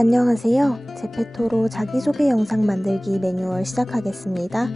안녕하세요. 제페토로 자기소개 영상 만들기 매뉴얼 시작하겠습니다.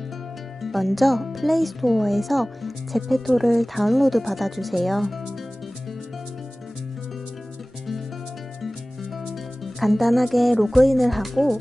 먼저 플레이스토어에서 제페토를 다운로드 받아주세요. 간단하게 로그인을 하고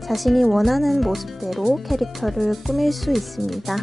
자신이 원하는 모습대로 캐릭터를 꾸밀 수 있습니다.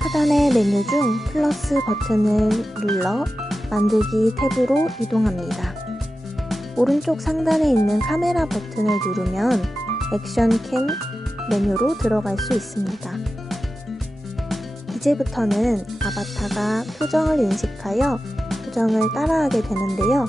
하단의 메뉴 중 플러스 버튼을 눌러 만들기 탭으로 이동합니다. 오른쪽 상단에 있는 카메라 버튼을 누르면 액션 캠 메뉴로 들어갈 수 있습니다. 이제부터는 아바타가 표정을 인식하여 표정을 따라하게 되는데요.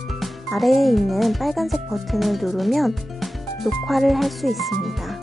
아래에 있는 빨간색 버튼을 누르면 녹화를 할 수 있습니다.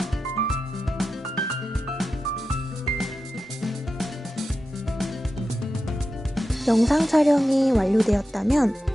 영상 촬영이 완료되었다면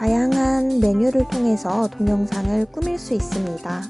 다양한 메뉴를 통해서 동영상을 꾸밀 수 있습니다.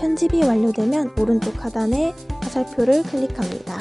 편집이 완료되면 오른쪽 하단에 화살표를 클릭합니다.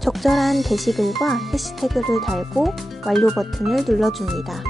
적절한 게시글과 해시태그를 달고 완료 버튼을 눌러줍니다.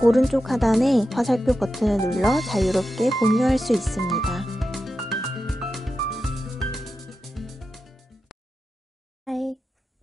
오른쪽 하단에 화살표 버튼을 눌러 자유롭게 공유할 수 있습니다. 嗨，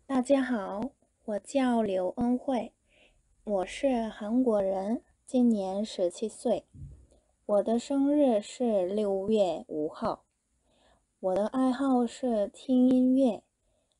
大家好， 我叫刘恩惠，我是韩国人，今年十七岁。我的生日是六月五号。我的爱好是听音乐，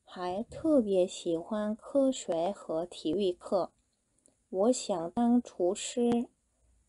还特别喜欢科学和体育课。我想当厨师，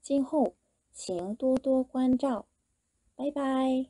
今后请多多关照，拜拜。